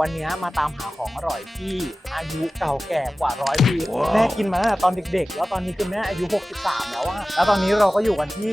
วันนี้มาตามหาของอร่อยที่อายุเก่าแก่กว่าร้อยปีแม่กินมาตั้งแต่ตอนเด็กๆ แล้วตอนนี้คือแม่อายุ 63 แล้วอะแล้วตอนนี้เราก็อยู่กันที่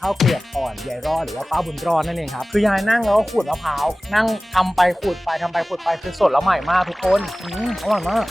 ข้าวเกลียบอ่อนยายรอดหรือว่าป้าบุญรอดนั่นเองครับ คือยายนั่งแล้วก็ขูดมะพร้าว นั่งทำไปขูดไปทำไปขูดไปคือสดแล้วใหม่มากทุกคนอืมอร่อยมาก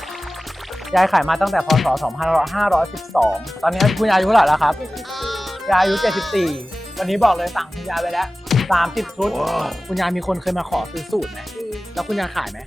ยายขายมาตั้งแต่พศ 2512 ตอนนี้คุณยายอายุเท่าไหร่แล้วครับ ยายอายุ 74 วันนี้บอกเลยสั่งคุณยายไปแล้ว 30 ชุด คุณยายมีคนเคยมาขอซื้อสูตรไหมแล้วคุณยายขายไหม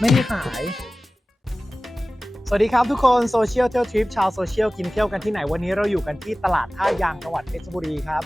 ไม่ได้ขาย สวัสดีครับทุกคนโซเชียลเที่ยวทริปชาวโซเชียลกินเที่ยวกันที่ไหนวันนี้เราอยู่กันที่ตลาดท่ายางจังหวัดเพชรบุรีครับ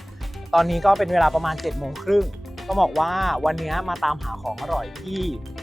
ตอนนี้ก็เป็นเวลาประมาณ7จ็ดโมงครึ่งก็บอกว่าวันนี้มาตามหาของอร่อยที่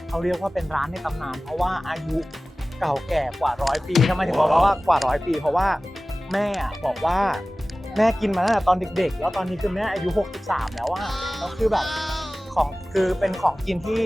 เขาเรียกว่าเป็นร้านในตำนาน เพราะว่าอายุเก่าแก่กว่าร้อยปีทำไมถึงบอกว่ากว่าร้อยปี เพราะว่าแม่อะบอกว่า แม่กินมาตั้งแต่ตอนเด็กๆ แล้วตอนนี้คือแม่อายุ 63 แล้วว่าแล้วคือแบบของคือเป็นของกินที่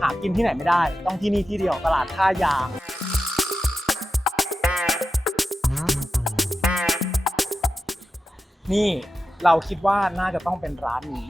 หากินที่ไหนไม่ได้ ต้องที่นี่ที่เดียวตลาดท่ายางนี่เราคิดว่าน่าจะต้องเป็นร้านนี้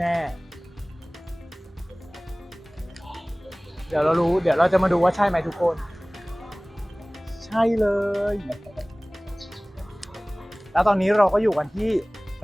แน่ๆ เดี๋ยวเรารู้ เดี๋ยวเราจะมาดูว่าใช่ไหมทุกคน ใช่เลย แล้วตอนนี้เราก็อยู่กันที่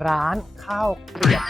ร้านข้าวเกรียบ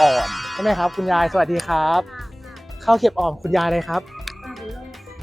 อ่อนใช่ไหมครับ คุณยายสวัสดีครับ ข้าวเกรียบอ่อนคุณยายเลยครับ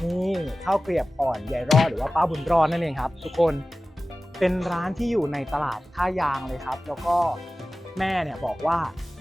นี่ข้าวเกรียบอ่อนยายรอดหรือว่าป้าบุญรอดนั่นเองครับ ทุกคนเป็นร้านที่อยู่ในตลาดท่ายางเลยครับ แล้วก็แม่เนี่ยบอกว่า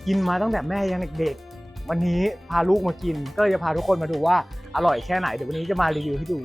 กินมาตั้งแต่แม่ยังเด็กๆ วันนี้พาลูกมากิน ก็เลยจะพาทุกคนมาดูว่าอร่อยแค่ไหนเดี๋ยววันนี้จะมารีวิวให้ดู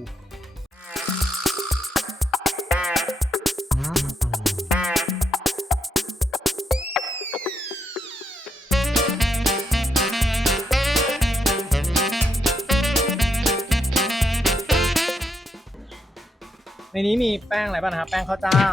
ในนี้มีแป้งอะไรบ้างนะครับ แป้งข้าวเจ้า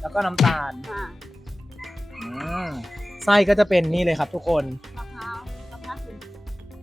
แล้วก็น้ำตาลค่ะอืมไส้ก็จะเป็นนี่เลยครับ ทุกคนมะพร้าวมะพร้าวถึง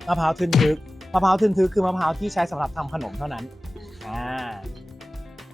มะพร้าวทึนทึกมะพร้าวทึนทึกคือมะพร้าวที่ใช้สำหรับทำขนมเท่านั้นอ่า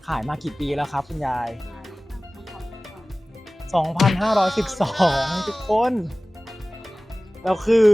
ขายมากี่ปีแล้วครับ คุณยาย 2,512 ทุกคนแล้วคือ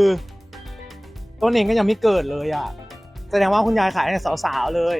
ต้นเองก็ยังไม่เกิดเลยอะ แสดงว่าคุณยายขายตั้งแต่สาวๆเลย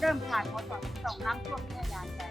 เริ่มขายพอสองสองน้ำท่วมเนี่ยยายใจ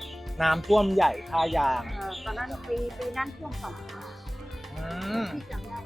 น้ำท่วมใหญ่ท่ายาง เออตอนนั้นปีปีนั้นท่วมสองอืม ที่จำได้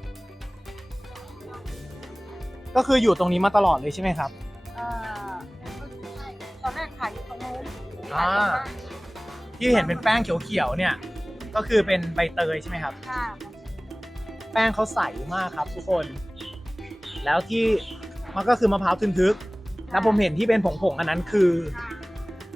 ก็คืออยู่ตรงนี้มาตลอดเลยใช่ไหมครับ เออใช่ตอนแรกขายอยู่ตรงนู้นอ่าที่เห็นเป็นแป้งเขียวๆเนี่ย ก็คือเป็นใบเตยใช่ไหมครับ ค่ะแป้งเขาใสมากครับทุกคน แล้วที่มันก็คือมะพร้าวทึนทึก แล้วผมเห็นที่เป็นผงๆอันนั้นคือ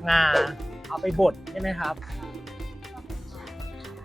งาเอาไปบดใช่ไหมครับ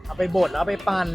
เอาไปบดแล้วไปปั่น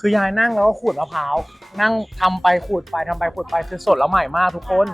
คือยายนั่งแล้วก็ขูดมะพร้าวนั่งทำไปขูดไปทำไปขูดไปคือสดแล้วใหม่มากทุกคน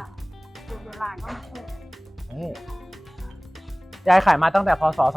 ดูโบราณก็มาพูดนี่ยายขายมาตั้งแต่พศ 2512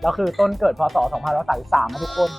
แล้วคือต้นเกิดพศ 2533นะทุกคน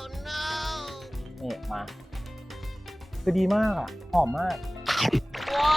นี่มา คือดีมากอะ หอมมาก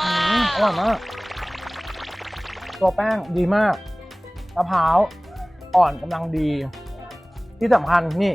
อืมอร่อยมาก ตัวแป้งดีมากมะพร้าวอ่อนกำลังดี ที่สำคัญนี่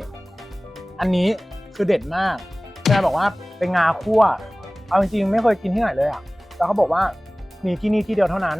อันนี้คือเด็ดมากแม่บอกว่าเป็นงาคั่ว เอาจริงๆไม่เคยกินที่ไหนเลยอะแต่เขาบอกว่ามีที่นี่ที่เดียวเท่านั้น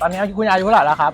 ตอนนี้คุณยายอายุเท่าไหร่แล้วครับ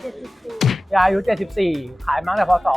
ยายอายุ 74 ขายมาตั้งแต่พศ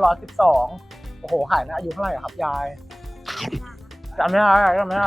2512 โอ้โห ขายนะอายุเท่าไหร่อะครับ ยายจำไม่ได้จำไม่ได้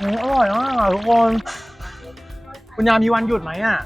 อืมอร่อยมากอะทุกคน คุณยายมีวันหยุดไหมอะ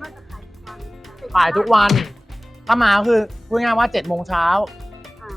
มันจะขายทุกวันขายทุกวัน ถ้ามาก็คือพูดง่ายๆว่า7โมงเช้าอ่า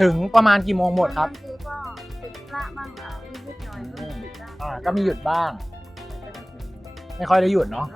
ถึงประมาณกี่โมงหมดครับางทีก็ติดพระบ้างอะนิดๆหน่อยก็ติดได้อ่า ก็มีหยุดบ้าง ไม่ค่อยได้หยุดเนาะ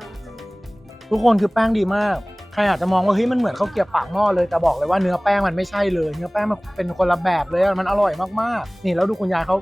ทุกคนคือแป้งดีมากใครอาจจะมองว่าเฮ้ยมันเหมือนข้าวเกรี๊ยวปากหม้อเลยแต่บอกเลยว่าเนื้อแป้งมันไม่ใช่เลย เนื้อแป้งมันเป็นคนละแบบเลยอะมันอร่อยมากๆ นี่แล้วดูคุณยายเขา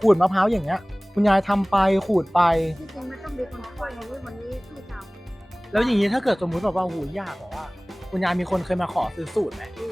ขูดมะพร้าวอย่างเงี้ย คุณยายทำไปขูดไปที่จริงไม่ต้องมีคนช่วยนะเว้ยวันนี้พี่สาวแล้วอย่างนี้ถ้าเกิดสมมุติแบบว่าหูยากบอกว่า คุณยายมีคนเคยมาขอซื้อสูตรไหมดี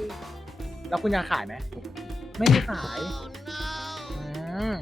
แล้วคุณยายขายไหมไม่ได้ขายอืม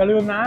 อย่าลืมนะ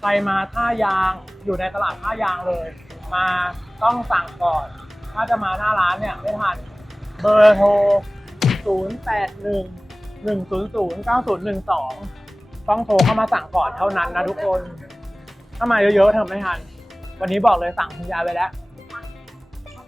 ใครมาท่ายางอยู่ในตลาดท่ายางเลย มาต้องสั่งก่อน ถ้าจะมาหน้าร้านเนี่ยไม่ทันเบอร์โทร 0 8 1 1 0 0 9 0 1 2 ต้องโทรเข้ามาสั่งก่อนเท่านั้นนะทุกคน ถ้ามาเยอะๆเธอไม่ทัน วันนี้บอกเลยสั่งคุณยายไปแล้ว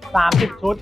30 ชุด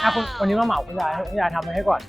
ถ้าคุณวันนี้มาเหมาคุณยายคุณยายทำไปให้ก่อน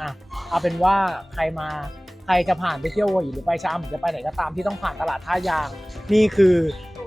อะ เอาเป็นว่าใครมา ครจะผ่านไปเที่ยวหัวหิหรือไปชามหรือจะไปไหนก็ตามที่ต้องผ่านตลาดท่ายาง นี่คือ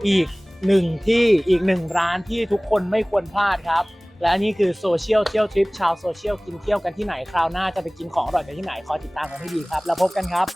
อีกหนึ่งที่อีกหนึ่งร้านที่ทุกคนไม่ควรพลาดครับ และนี่คือโซเชียลเที่ยวทริปชาวโซเชียลกินเที่ยวกันที่ไหนคราวหน้าจะไปกินของอร่อยกันที่ไหนคอยติดตามกันให้ดีครับ แล้วพบกันครับ